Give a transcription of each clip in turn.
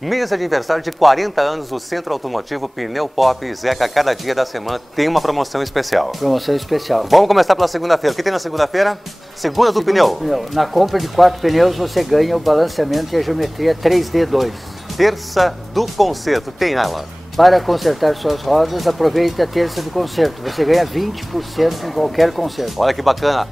Mês de aniversário de 40 anos do Centro Automotivo Pneu Pop Zeca. Cada dia da semana tem uma promoção especial. Promoção especial. Vamos começar pela segunda-feira. O que tem na segunda-feira? Segunda do pneu. pneu. Na compra de quatro pneus você ganha o balanceamento e a geometria 3D2. Terça do concerto. Tem ela. Para consertar suas rodas, aproveite a terça do concerto. Você ganha 20% em qualquer concerto. Olha que bacana.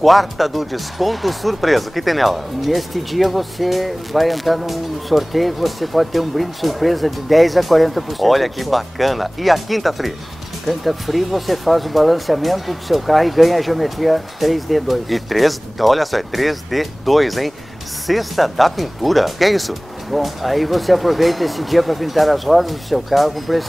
Quarta do desconto surpresa. O que tem nela? Neste dia você vai entrar num sorteio que você pode ter um brinde surpresa de 10 a 40%. Olha que bacana. E a quinta free? Quinta free você faz o balanceamento do seu carro e ganha a geometria 3D2. E 3, olha só, é 3D2, hein? Sexta da pintura. O que é isso? Bom, aí você aproveita esse dia para pintar as rodas do seu carro com preço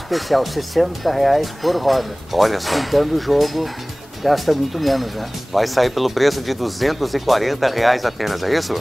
especial, 60 reais por roda. Olha só. Pintando o jogo gasta muito menos, né? Vai sair pelo preço de 240 reais apenas, é isso?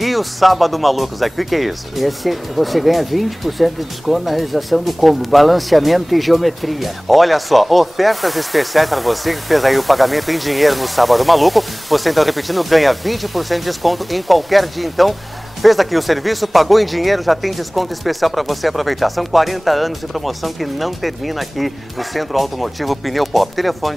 E o sábado maluco, Zé, o que, que é isso? Esse você ganha 20% de desconto na realização do combo, balanceamento e geometria. Olha só, ofertas especiais para você que fez aí o pagamento em dinheiro no sábado maluco. Você então repetindo, ganha 20% de desconto em qualquer dia então Fez aqui o serviço, pagou em dinheiro, já tem desconto especial para você aproveitar. São 40 anos de promoção que não termina aqui no Centro Automotivo Pneu Pop. telefone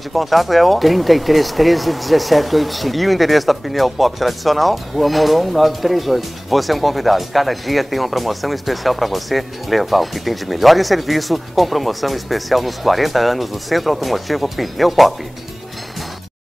de contato é o 3313 1785. E o endereço da Pneu Pop tradicional? Rua Moron 938. Você é um convidado. Cada dia tem uma promoção especial para você levar o que tem de melhor em serviço com promoção especial nos 40 anos do Centro Automotivo Pneu Pop.